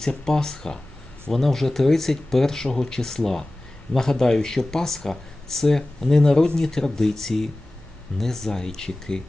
наближається Пасха. Вона вже 31 числа. Нагадаю, що Пасха це не народні традиції, не зайчики,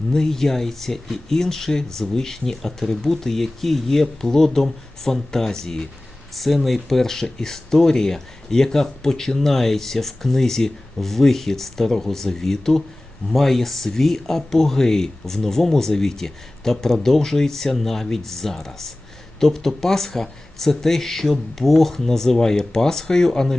не яйця і інші звичні атрибути, які є плодом фантазії. Це найперша історія, яка починається в книзі Вихід Старого Завіту, має свій апогей в Новому Завіті та продовжується навіть зараз. Тобто Пасха це те, що Бог називає Пасхою, а не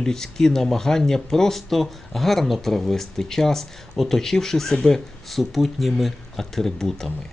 людські намагання просто гарно провести час, оточивши себе супутніми атрибутами.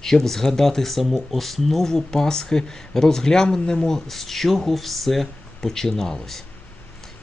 Щоб згадати саму основу Пасхи, розглянемо, з чого все починалось.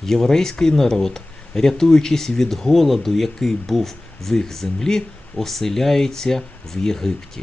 Єврейський народ, рятуючись від голоду, який був в їх землі, оселяється в Єгипті.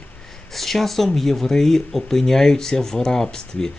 З часом євреї опиняються в рабстві,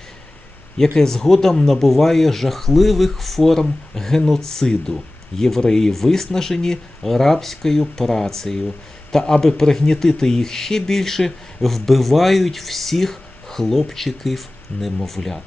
яке згодом набуває жахливих форм геноциду. Євреї виснажені рабською працею, та аби пригнітити їх ще більше, вбивають всіх хлопчиків немовлят.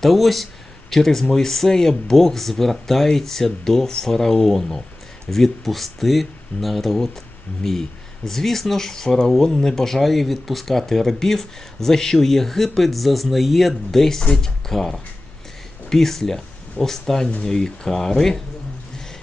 Та ось через Мойсея Бог звертається до фараону: відпусти народ мій. Звісно ж, фараон не бажає відпускати рабів, за що Єгипет зазнає 10 кар. Після останньої кари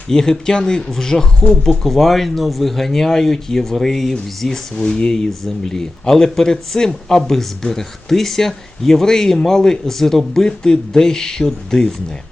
єгиптяни в жаху буквально виганяють євреїв зі своєї землі. Але перед цим, аби зберегтися, євреї мали зробити дещо дивне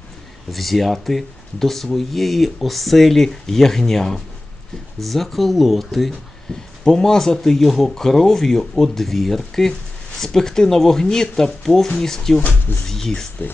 взяти до своєї оселі ягня, заколоти, помазати його кров'ю одвірки, спекти на вогні та повністю з'їсти.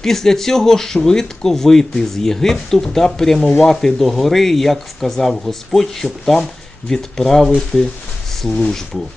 Після цього швидко вийти з Єгипту та прямувати до гори, як вказав Господь, щоб там відправити службу.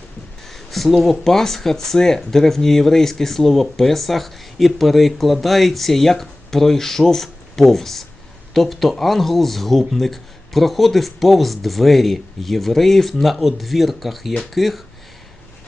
Слово Пасха це древньоєврейське слово Песах і перекладається як пройшов повз. Тобто ангел-згубник проходив повз двері євреїв, на одвірках яких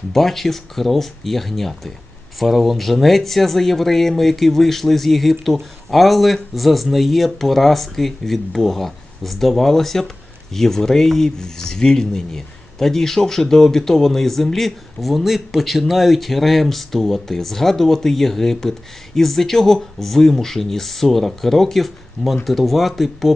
бачив кров ягняти. Фараон женеться за євреями, які вийшли з Єгипту, але зазнає поразки від Бога. Здавалося б, євреї звільнені. Та дійшовши до обітованої землі, вони починають ремствувати, згадувати Єгипет, із-за чого вимушені 40 років мандрувати по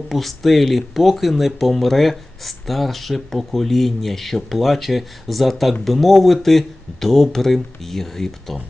пустелі, поки не помре старше покоління, що плаче за, так би мовити, добрим Єгиптом.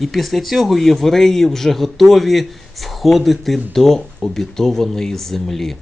І після цього євреї вже готові входити до обітованої землі.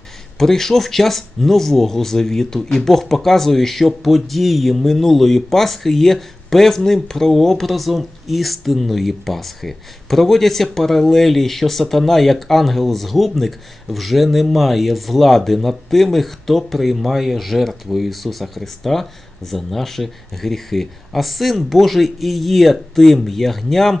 Прийшов час нового завіту, і Бог показує, що події минулої Пасхи є певним прообразом істинної Пасхи. Проводяться паралелі, що сатана, як ангел-згубник, вже не має влади над тими, хто приймає жертву Ісуса Христа за наші гріхи. А Син Божий і є тим ягням,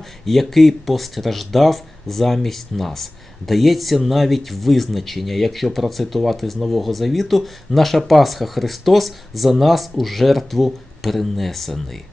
який постраждав замість нас. Дається навіть визначення, якщо процитувати з Нового Завіту, наша Пасха Христос за нас у жертву принесений.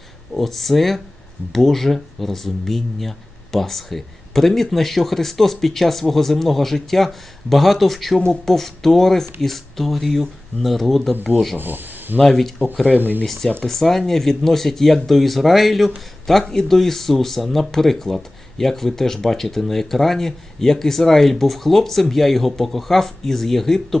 Оце Боже розуміння Пасхи. Примітно, що Христос під час свого земного життя багато в чому повторив історію народа Божого. Навіть окремі місця Писання відносять як до Ізраїлю, так і до Ісуса. Наприклад, як ви теж бачите на екрані, як Ізраїль був хлопцем, я його покохав, і з Єгипту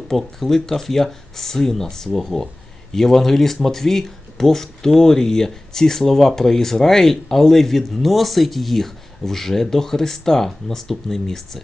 покликав я сина свого. Євангеліст Матвій повторює ці слова про Ізраїль, але відносить їх вже до Христа, наступне місце.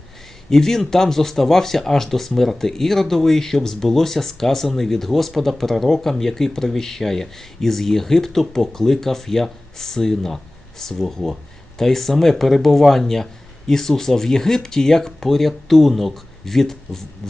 І він там зоставався аж до смерти Іродової, щоб збулося сказане від Господа пророкам, який провіщає, із Єгипту покликав я сина свого. Та й саме перебування Ісуса в Єгипті як порятунок від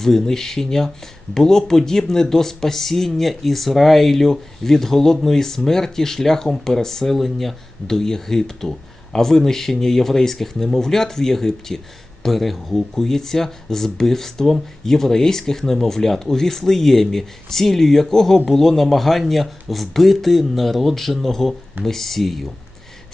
винищення було подібне до спасіння Ізраїлю від голодної смерті шляхом переселення до Єгипту. А винищення єврейських немовлят в Єгипті перегукується з вбивством єврейських немовлят у Віфлеємі, ціллю якого було намагання вбити народженого Месію.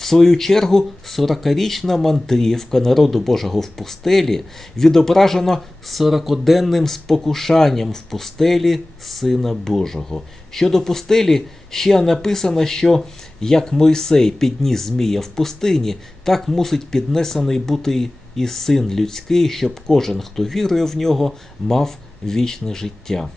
В свою чергу, 40-річна мандрівка народу Божого в пустелі відображена 40-денним спокушанням в пустелі Сина Божого. Щодо пустелі, ще написано, що як Мойсей підніс Змія в пустині, так мусить піднесений бути і син людський, щоб кожен, хто вірує в нього, мав вічне життя.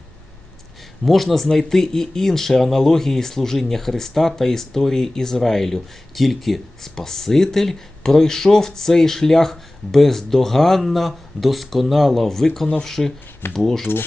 Можна знайти і інші аналогії служіння Христа та історії Ізраїлю, тільки Спаситель пройшов цей шлях бездоганно, досконало виконавши Божу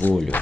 волю.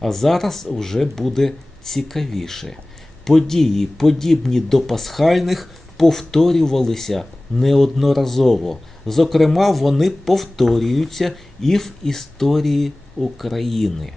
А зараз вже буде цікавіше. Події, подібні до пасхальних, повторювалися неодноразово. Зокрема, вони повторюються і в історії України.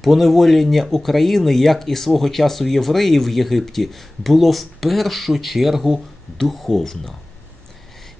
Поневолення України, як і свого часу євреїв в Єгипті, було в першу чергу духовно.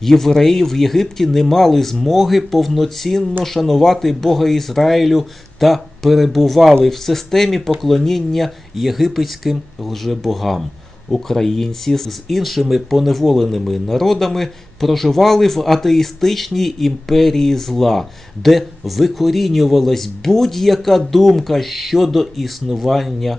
Євреї в Єгипті не мали змоги повноцінно шанувати Бога Ізраїлю та перебували в системі поклоніння єгипетським лжебогам. Українці з іншими поневоленими народами проживали в атеїстичній імперії зла, де викорінювалась будь-яка думка щодо існування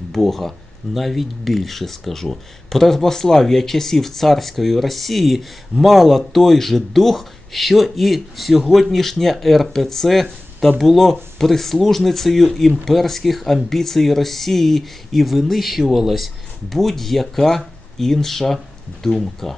Бога. Навіть більше скажу. Православ'я часів царської Росії мала той же дух, що і сьогоднішня РПЦ, та було прислужницею імперських амбіцій Росії і винищувалась будь-яка інша думка.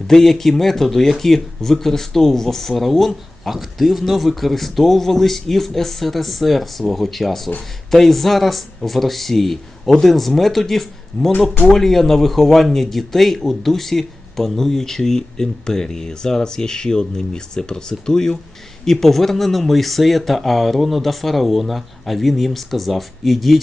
Деякі методи, які використовував фараон, активно використовувались і в СРСР свого часу, та й зараз в Росії. Один з методів монополія на виховання дітей у дусі пануючої імперії. Зараз я ще одне місце процитую. І повернено Мойсея та Аарону до фараона, а він їм сказав: Ідіть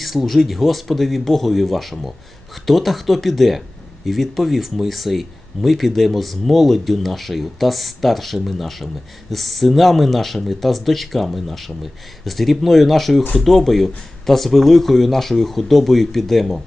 служить Господові Богові вашому. Хто та хто піде? І відповів Мойсей: Ми підемо з молоддю нашою та з старшими нашими, з синами нашими та з дочками нашими, з дрібною нашою худобою та з великою нашою худобою підемо,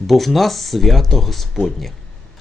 бо в нас свято Господнє.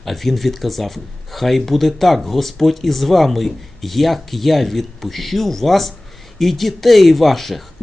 А він відказав: Хай буде так, Господь із вами, як я відпущу вас і дітей ваших.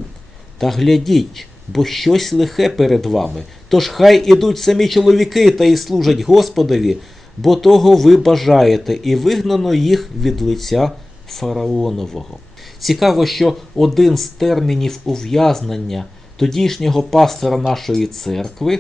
Та глядіть, бо щось лихе перед вами. Тож хай ідуть самі чоловіки та й служать Господові, бо того ви бажаєте, і вигнано їх від лиця фараонового. Цікаво, що один з термінів ув'язнення тодішнього пастора нашої церкви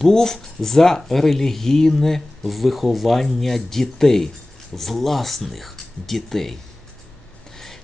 був за релігійне виховання дітей, власних дітей.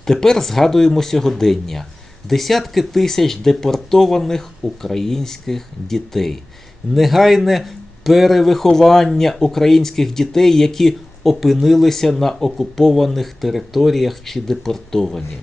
Тепер згадуємо сьогодення. Десятки тисяч депортованих українських дітей, негайне перевиховання українських дітей, які опинилися на окупованих територіях чи депортовані.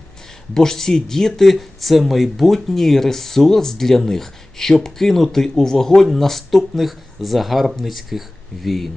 Бо ж ці діти це майбутній ресурс для них, щоб кинути у вогонь наступних загарбницьких війн.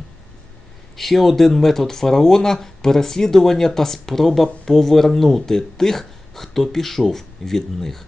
Ще один метод фараона переслідування та спроба повернути тих, хто пішов від них.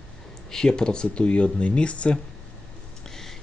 Ще процитую одне місце.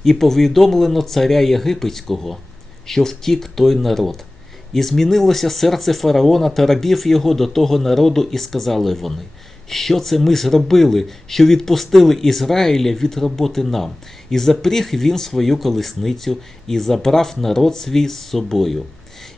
І повідомлено царя Єгипетського, що втік той народ. І змінилося серце фараона та рабів його до того народу, і сказали вони, що це ми зробили, що відпустили Ізраїля від роботи нам, і запріг він свою колесницю, і забрав народ свій з собою.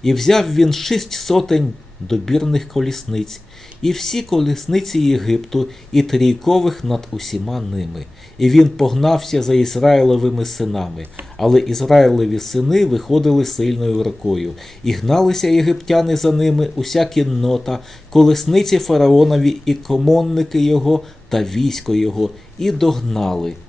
І взяв він шість сотень добірних колісниць, і всі колісниці Єгипту, і трійкових над усіма ними. І він погнався за Ізраїлевими синами, але Ізраїлеві сини виходили сильною рукою, і гналися єгиптяни за ними, уся кіннота, колесниці фараонові і комонники його та військо його, і догнали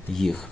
їх.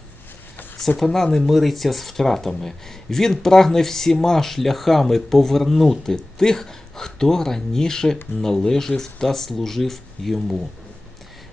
Сатана не мириться з втратами. Він прагне всіма шляхами повернути тих, хто раніше належав та служив йому.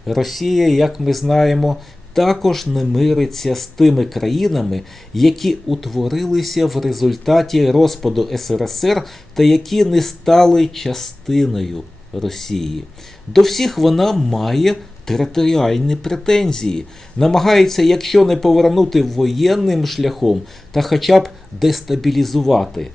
Росія, як ми знаємо, також не мириться з тими країнами, які утворилися в результаті розпаду СРСР та які не стали частиною Росії. До всіх вона має територіальні претензії, намагається, якщо не повернути воєнним шляхом, та хоча б дестабілізувати.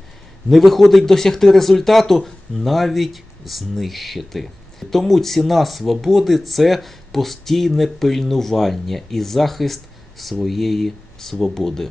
Не виходить досягти результату, навіть знищити. Тому ціна свободи це постійне пильнування і захист своєї свободи.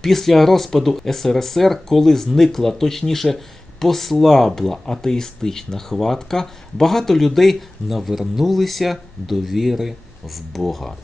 Після розпаду СРСР, коли зникла, точніше, послабла атеїстична хватка, багато людей навернулися до віри в Бога.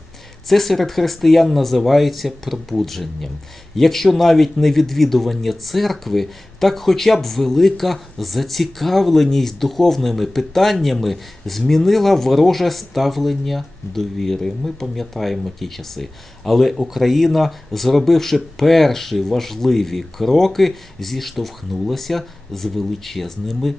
Це серед християн називається пробудженням. Якщо навіть не відвідування церкви, так хоча б велика зацікавленість духовними питаннями змінила вороже ставлення до віри. Ми пам'ятаємо ті часи. Але Україна, зробивши перші важливі кроки, зіштовхнулася з величезними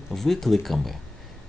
викликами.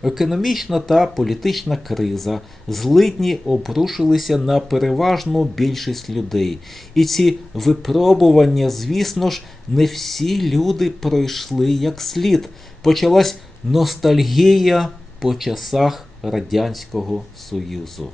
Економічна та політична криза, злидні обрушилися на переважну більшість людей. І ці випробування, звісно ж, не всі люди пройшли як слід. Почалась ностальгія по часах Радянського Союзу.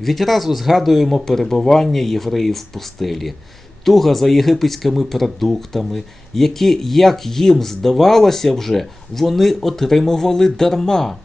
Відразу згадуємо перебування євреїв в пустелі, туга за єгипетськими продуктами, які, як їм здавалося вже, вони отримували дарма.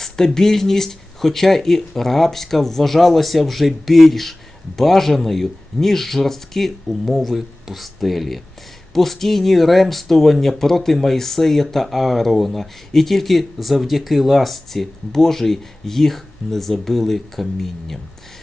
Стабільність, хоча і рабська, вважалася вже більш бажаною, ніж жорсткі умови пустелі. Постійні ремствування проти Майсея та Аарона, і тільки завдяки ласці Божій їх не забили камінням.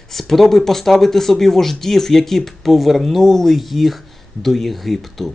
Спроби поставити собі вождів, які б повернули їх до Єгипту.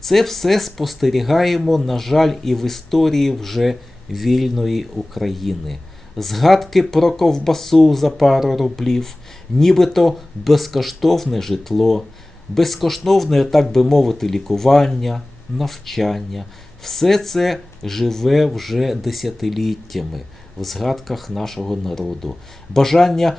Це все спостерігаємо, на жаль, і в історії вже вільної України. Згадки про ковбасу за пару рублів, нібито безкоштовне житло, безкоштовне, так би мовити, лікування, навчання. Все це живе вже десятиліттями в згадках нашого народу. Бажання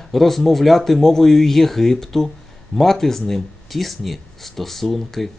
розмовляти мовою Єгипту, мати з ним тісні стосунки.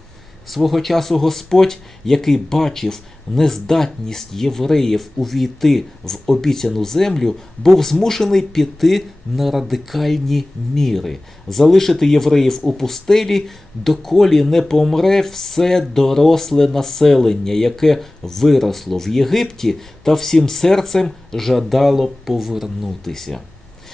Свого часу Господь, який бачив нездатність євреїв увійти в обіцяну землю, був змушений піти на радикальні міри, залишити євреїв у пустелі, доколі не помре все доросле населення, яке виросло в Єгипті та всім серцем жадало повернутися.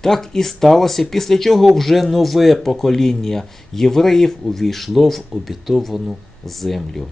Так і сталося, після чого вже нове покоління євреїв увійшло в обітовану землю.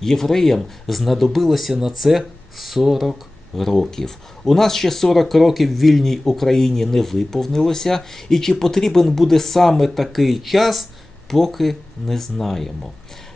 Євреям знадобилося на це 40 років. У нас ще 40 років в вільній Україні не виповнилося, і чи потрібен буде саме такий час, поки не знаємо.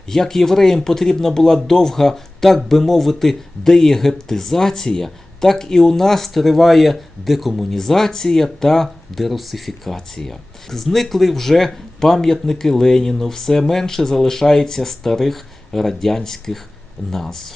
Як євреям потрібна була довга, так би мовити, деєгептизація, так і у нас триває декомунізація та дерусифікація. Зникли вже пам'ятники Леніну, все менше залишається старих радянських назв.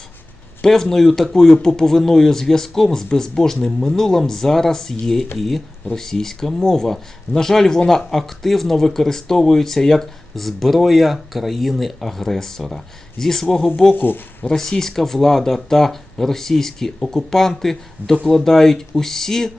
Певною такою поповиною зв'язком з безбожним минулим зараз є і російська мова. На жаль, вона активно використовується як зброя країни-агресора. Зі свого боку, російська влада та російські окупанти докладають усі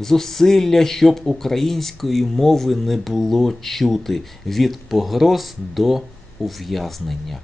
зусилля, щоб української мови не було чути від погроз до ув'язнення.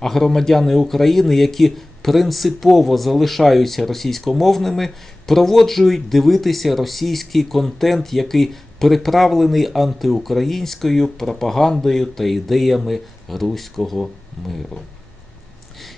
А громадяни України, які принципово залишаються російськомовними, проводжують дивитися російський контент, який приправлений антиукраїнською пропагандою та ідеями руського миру.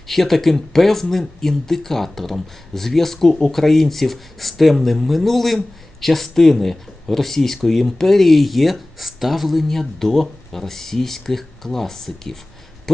Ще таким певним індикатором зв'язку українців з темним минулим частини Російської імперії є ставлення до російських класиків.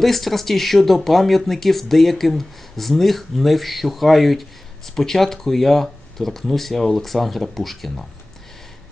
Пристрасті щодо пам'ятників деяким з них не вщухають. Спочатку я торкнуся Олександра Пушкіна.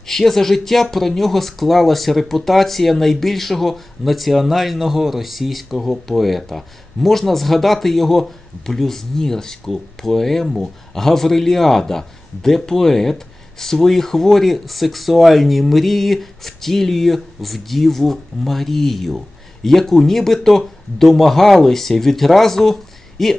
Ще за життя про нього склалася репутація найбільшого національного російського поета. Можна згадати його блюзнірську поему Гавриліада, де поет свої хворі сексуальні мрії втілює в Діву Марію, яку нібито домагалися відразу і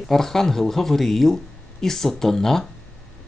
Архангел Гавриїл, і Сатана,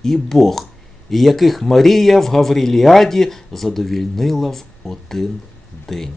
і Бог, і яких Марія в Гавріліаді задовільнила в один день.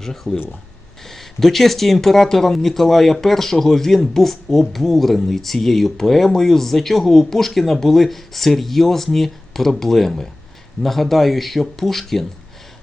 Жахливо. До честі імператора Ніколая І він був обурений цією поемою, з-за чого у Пушкіна були серйозні проблеми. Нагадаю, що Пушкін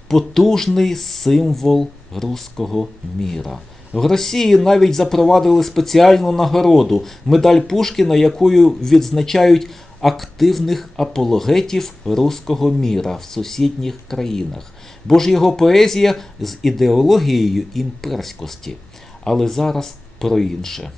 потужний символ руського міра. В Росії навіть запровадили спеціальну нагороду медаль Пушкіна, якою відзначають активних апологетів руського міра в сусідніх країнах. Бо ж його поезія з ідеологією імперськості. Але зараз про інше.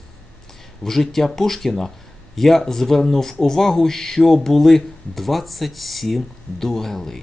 В життя Пушкіна я звернув увагу, що були 27 дуелей,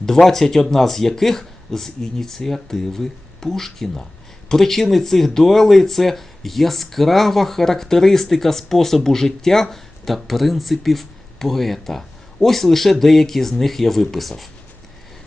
21 з яких з ініціативи Пушкіна. Причини цих дуелей це яскрава характеристика способу життя та принципів поета. Ось лише деякі з них я виписав.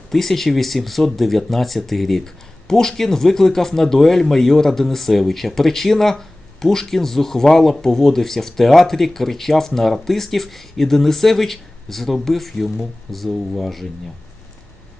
1819 рік. Пушкін викликав на дуель майора Денисевича. Причина Пушкін зухвало поводився в театрі, кричав на артистів, і Денисевич зробив йому зауваження.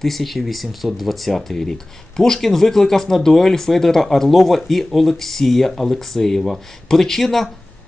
1820 рік. Пушкін викликав на дуель Федора Орлова і Олексія Алексеєва. Причина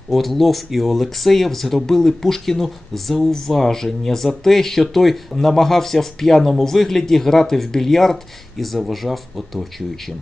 Орлов і Олексеєв зробили Пушкіну зауваження за те, що той намагався в п'яному вигляді грати в більярд і заважав оточуючим.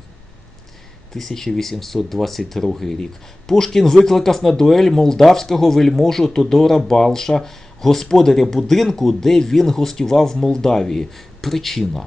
1822 рік. Пушкін викликав на дуель молдавського вельможу Тодора Балша, господаря будинку, де він гостював в Молдавії. Причина.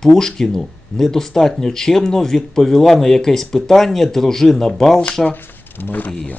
Пушкіну недостатньо чемно відповіла на якесь питання дружина Балша Марія.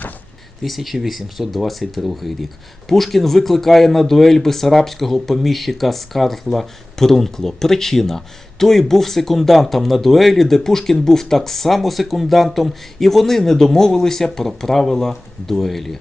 1822 рік. Пушкін викликає на дуель бесарабського поміщика Скарла Прункло. Причина. Той був секундантом на дуелі, де Пушкін був так само секундантом, і вони не домовилися про правила дуелі.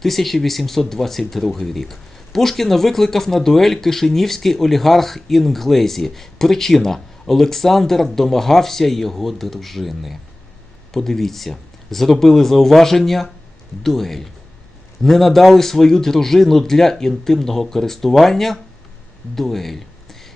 1822 рік. Пушкіна викликав на дуель кишинівський олігарх Інглезі. Причина. Олександр домагався його дружини. Подивіться, зробили зауваження дуель. Не надали свою дружину для інтимного користування дуель.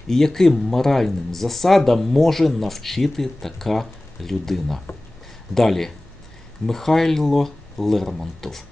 І яким моральним засадам може навчити така людина? Далі. Михайло Лермонтов.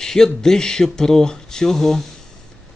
Ще дещо про цього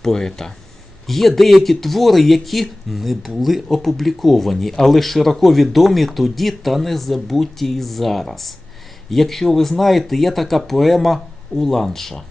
поета. Є деякі твори, які не були опубліковані, але широко відомі тоді та не забуті і зараз. Якщо ви знаєте, є така поема Уланша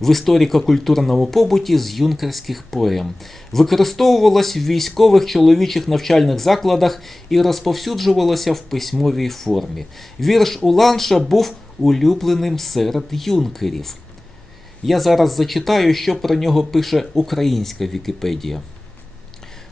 в історико-культурному побуті з юнкерських поем. Використовувалась в військових чоловічих навчальних закладах і розповсюджувалася в письмовій формі. Вірш Уланша був улюбленим серед юнкерів. Я зараз зачитаю, що про нього пише українська Вікіпедія.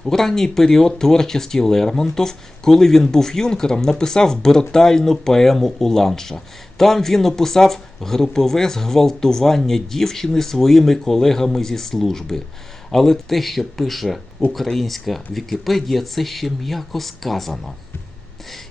У ранній період творчості Лермонтов, коли він був юнкером, написав брутальну поему Уланша. Там він описав групове зґвалтування дівчини своїми колегами зі служби. Але те, що пише українська Вікіпедія, це ще м'яко сказано.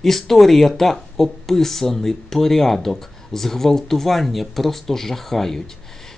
Історія та описаний порядок зґвалтування просто жахають.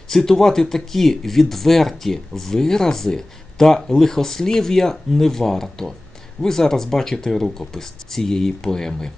Цитувати такі відверті вирази та лихослів'я не варто. Ви зараз бачите рукопис цієї поеми.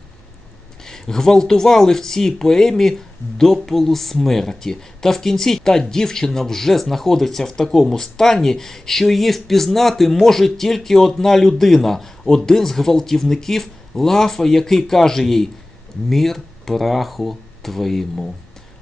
Гвалтували в цій поемі до полусмерті. Та в кінці та дівчина вже знаходиться в такому стані, що її впізнати може тільки одна людина, один з гвалтівників Лафа, який каже їй Мір праху твоєму.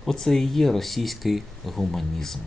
Оце і є російський гуманізм.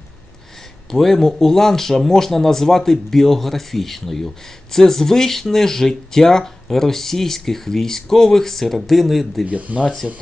Поему Уланша можна назвати біографічною. Це звичне життя російських військових середини 19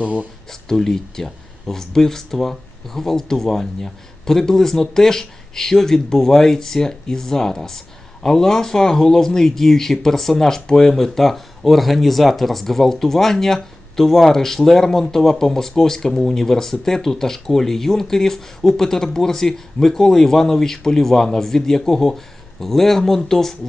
століття, вбивства, гвалтування, приблизно те ж, що відбувається і зараз. Алафа, головний діючий персонаж поеми та організатор зґвалтування, товариш Лермонтова по Московському університету та школі юнкерів у Петербурзі Микола Іванович Поліванов, від якого Лермонтов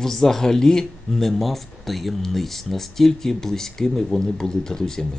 взагалі не мав таємниць, настільки близькими вони були друзями.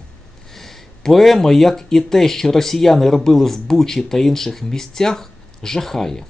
Поема, як і те, що росіяни робили в Бучі та інших місцях, жахає.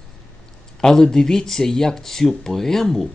Але дивіться, як цю поему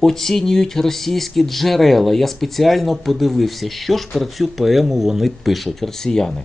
оцінюють російські джерела. Я спеціально подивився, що ж про цю поему вони пишуть, росіяни.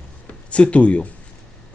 Цитую.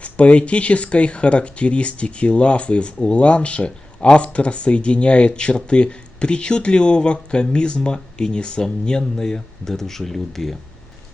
В поэтической характеристике Лафы в Уланше автор соединяет черты причудливого комизма и несомненное дружелюбие.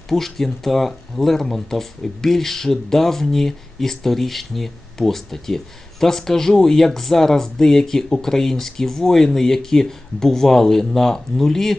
Пушкін та Лермонтов більш давні історичні постаті. Та скажу, як зараз деякі українські воїни, які бували на нулі,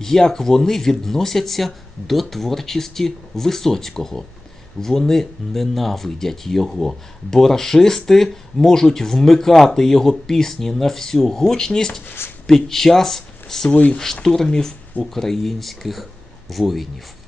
як вони відносяться до творчості Висоцького. Вони ненавидять його, бо рашисти можуть вмикати його пісні на всю гучність під час своїх штурмів українських воїнів.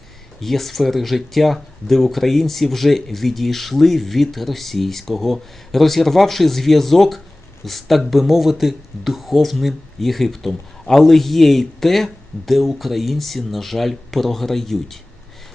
Є сфери життя, де українці вже відійшли від російського, розірвавши зв'язок з, так би мовити, духовним Єгиптом. Але є й те, де українці, на жаль, програють.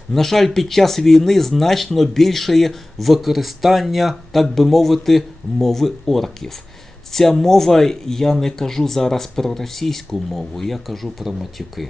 На жаль, під час війни значно більше є використання, так би мовити, мови орків. Ця мова, я не кажу зараз про російську мову, я кажу про матюки.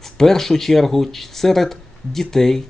В першу чергу серед дітей,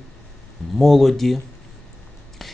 молоді.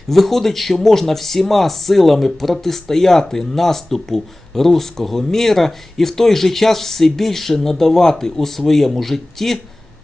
Виходить, що можна всіма силами протистояти наступу руського міра і в той же час все більше надавати у своєму житті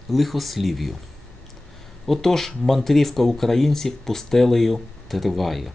лихослів'ю. Отож, мандрівка українців пустелею триває.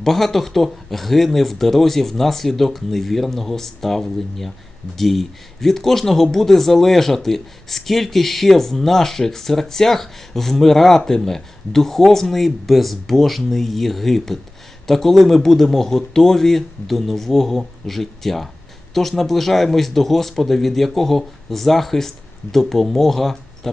Багато хто гине в дорозі внаслідок невірного ставлення дій. Від кожного буде залежати, скільки ще в наших серцях вмиратиме духовний безбожний Єгипет, та коли ми будемо готові до нового життя. Тож наближаємось до Господа, від якого захист, допомога та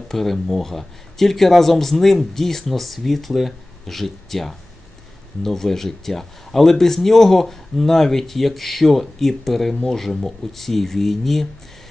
перемога. Тільки разом з ним дійсно світле життя нове життя. Але без нього, навіть якщо і переможемо у цій війні,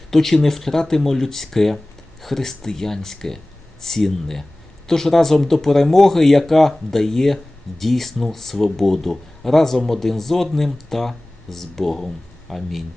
то чи не втратимо людське, християнське, цінне. Тож разом до перемоги, яка дає дійсну свободу, разом один з одним та з Богом. Амінь.